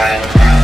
right.